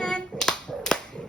hand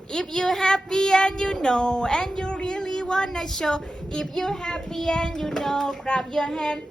if you happy and you know and you really wanna show if you happy and you know clap your hand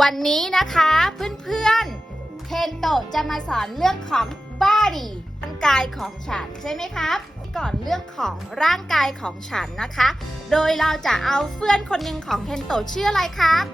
วันนี้นะคะเพื่อนๆเคนโตะจะมาสอนเรื่องของ body ร่างกายของฉันใช่ไหมครับ ก่อนเรื่องของร่างกายของฉันนะคะ โดยเราจะเอาเพื่อนคนหนึ่งของเคนโตะชื่ออะไรครับ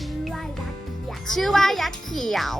ชื่อว่ายักษ์ใหญ่ชื่อว่ายักษ์เขียว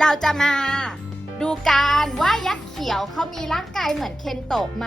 เราจะมา ดูการว่ายักษ์เขียวเขามีร่างกายเหมือนเคนโตะไหม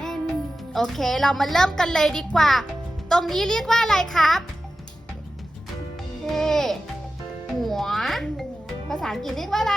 แม่มีโอเค เรามาเริ่มกันเลยดีกว่า ตรงนี้เรียกว่าอะไรครับเฮ้หัวหมูภาษาอังกฤษเรียกว่าอะไร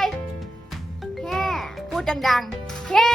แค่พูดดังแค่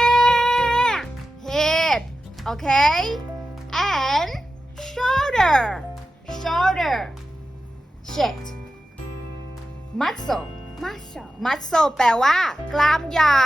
ๆ head โอเค and shoulder shoulder chest muscle มาสอง muscle แปลว่า กล้ามใหญ่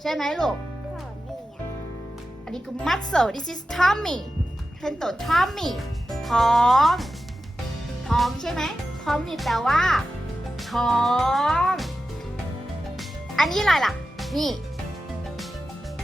ใช่ไหมลูกก่อนนี่อะอันนี้คือ muscle this is tummy เป็นตัว tummy ท้อง ท้องใช่ไหม tummy แปลว่า ท้อง อันนี้อะไรล่ะ นี่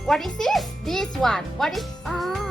what is this this one what is อ๋ออ่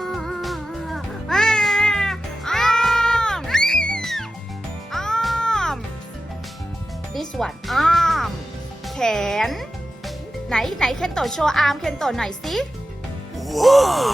ไหนไหนเคนโตโชว์ arm เคนโตหน่อยสิ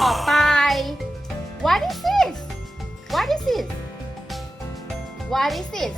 ต่อไป what is this what is this what is this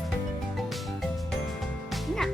น่ะ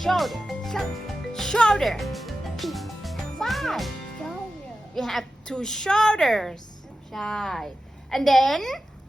shoulder โซ่ shoulder ผิด Why? โซ่เลย you have two shoulders ใช่ and then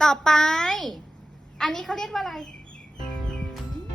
ต่อไป อันนี้เขาเรียกว่าอะไร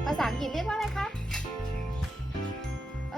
ภาษาอังกฤษเรียกว่าอะไรคะ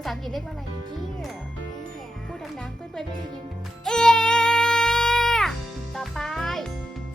ภาษาอังกฤษเรียกว่าอะไร ear พูดดังๆเพื่อนๆไม่ได้ยินเอ๊ะต่อไป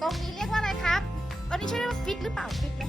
ตรงนี้เรียกว่าอะไรครับอันนี้ใช่เรียกว่าฟิตหรือเปล่าฟิตไหม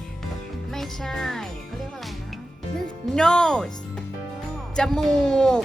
ไม่ใช่เขาเรียกว่าอะไรนะ nose จมูก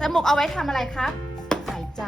จมูกเอาไว้ทำอะไรครับ หายใจ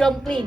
ดมกลิ่น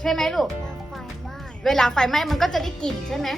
ใช่ไหมลูกแล้วไฟไหม้เวลาไฟไหม้มันก็จะได้กลิ่นใช่ไหม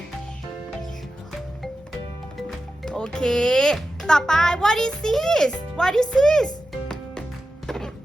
โอเค ต่อไป what is this what is this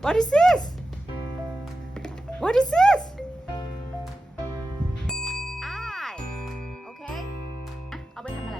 what is this what is this I โอเคเอาไปทำอะไร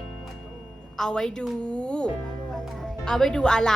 เอาไว้ดู เอาไว้ดูอะไร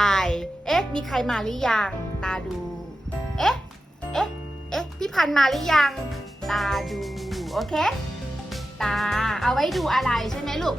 เอ๊ะ มีใครมาหรือยัง ตาดู เอ๊ะ เอ๊ะ เอ๊ะ พี่พันมาหรือยัง ตาดู โอเค ตา เอาไว้ดูอะไรใช่ไหมลูก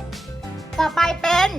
ต่อไปเป็น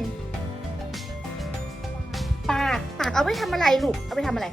ปากปากเอาไว้ทำอะไรลูก เอาไปทำอะไร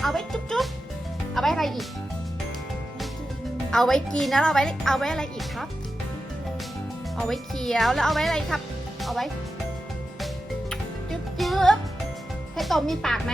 เอาไว้จุ๊บจุ๊บเอาไว้อะไรอีก เอาไว้กินแล้วเอาไว้เอาไว้อะไรอีกครับ เอาไว้เคี้ยวแล้วเอาไว้อะไรครับ เอาไว้จุ๊บจุ๊บให้โตมีปากไหม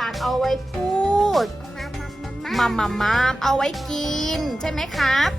ปากเอาไว้พูดมามามามัมมัมมัมเอาไว้กินใช่ไหมครับ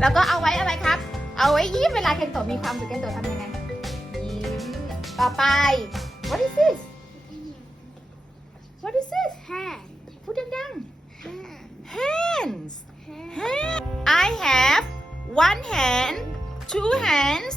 แล้วก็เอาไว้อะไรครับ เอาไว้ยิ้มเวลาเคนโตะมีความสุขเคนโตะทำยังไงยิ้ม ต่อไป what is this what is this แห้งพูดดังแห้งๆ hands แห้ง I have one hand two hands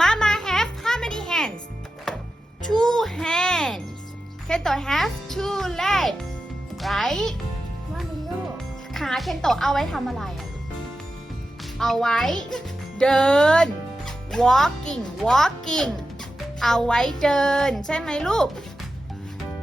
Mama have how many hands two hands Kento have two legs right ว่าเป็นลูกขาเคนโตะเอาไว้ทำอะไรอะเอาไว้ เดิน walking walking เอาไว้เดิน ใช่ไหมลูก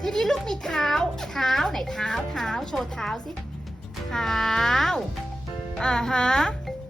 ทีนี้ลูกมีเท้า เท้าไหนเท้าเท้าโชว์เท้าสิ เท้า อ่าฮะ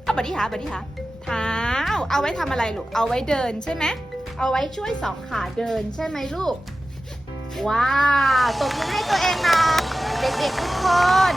เอาบัดดี้หาบัดดี้หาเท้า เอาไว้ทำอะไรลูก เอาไว้เดินใช่ไหม เอาไว้ช่วยสองขาเดินใช่ไหมลูก ว้าวตบมือให้ตัวเองนะเด็กๆทุกคน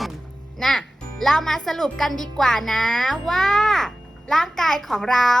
น่ะ เรามาสรุปกันดีกว่านะว่า ร่างกายของเรา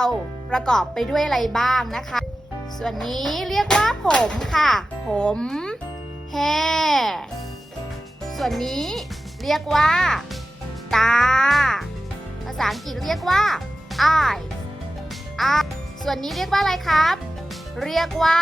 ประกอบไปด้วยอะไรบ้างนะคะ ส่วนนี้เรียกว่าผมค่ะ ผม hair ส่วนนี้เรียกว่า ตา ภาษาอังกฤษเรียกว่า eye eye ส่วนนี้เรียกว่าอะไรครับ เรียกว่า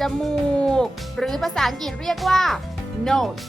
จมูก หรือภาษาอังกฤษเรียกว่า nose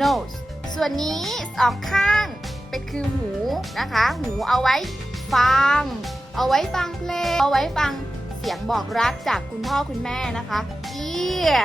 nose ส่วนนี้สองข้างเป็นคือหูนะคะ หูเอาไว้ฟัง เอาไว้ฟังเพลง เอาไว้ฟัง เสียงบอกรักจากคุณพ่อคุณแม่นะคะ ear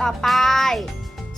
ต่อไป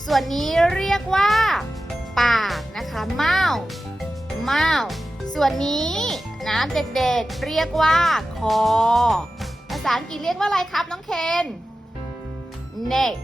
ส่วนนี้เรียกว่า ปากนะคะ mouth mouth ส่วนนี้นะเด็กๆเรียกว่าคอ ภาษาอังกฤษเรียกว่าอะไรครับน้องเคน neck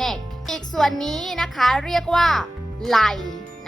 neck อีกส่วนนี้นะคะเรียกว่า ไหล่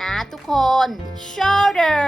นะทุกคน shoulder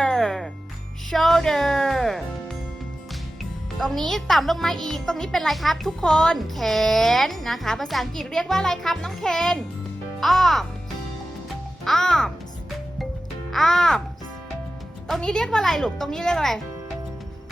shoulder ตรงนี้ต่ำลงมาอีก ตรงนี้เป็นอะไรครับ ทุกคนแขนนะคะ ภาษาอังกฤษเรียกว่าอะไรครับน้องเคน arms arms arms ตรงนี้เรียกว่าอะไรลูกตรงนี้เรียกอะไร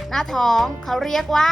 หน้าท้องเขาเรียกว่า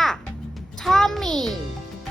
tummy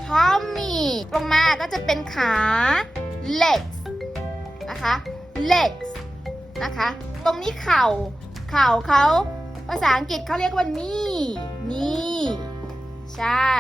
tummy ลงมาก็จะเป็นขา legs นะคะ legs นะคะ ตรงนี้เข่า เข่าเขาภาษาอังกฤษเขาเรียกว่า knee knee ใช่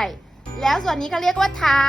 แล้วส่วนนี้เขาเรียกว่าเท้า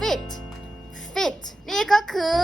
fit fit นี่ก็คือ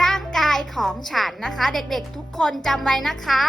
ร่างกายของฉันนะคะ เด็กๆทุกคนจำไว้นะคะ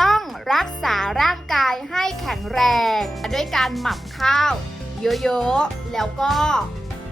ต้องรักษาร่างกายให้แข็งแรง ด้วยการหมั่นข้าว เยอะๆ แล้วก็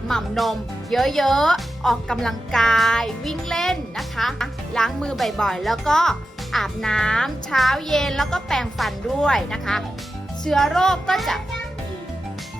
หม่ำนม เยอะๆ ออกกำลังกายวิ่งเล่นนะคะ ล้างมือบ่อยๆ แล้วก็อาบน้ำเช้าเย็นแล้วก็แปรงฟันด้วยนะคะ เชื้อโรคก็จะ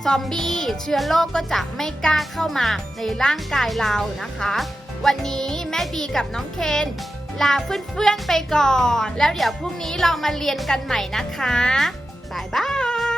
ซอมบี้เชื้อโรคก็จะไม่กล้าเข้ามาในร่างกายเรานะคะ วันนี้แม่บีกับน้องเคนลาเพื่อนๆไปก่อน แล้วเดี๋ยวพรุ่งนี้เรามาเรียนกันใหม่นะคะบายบาย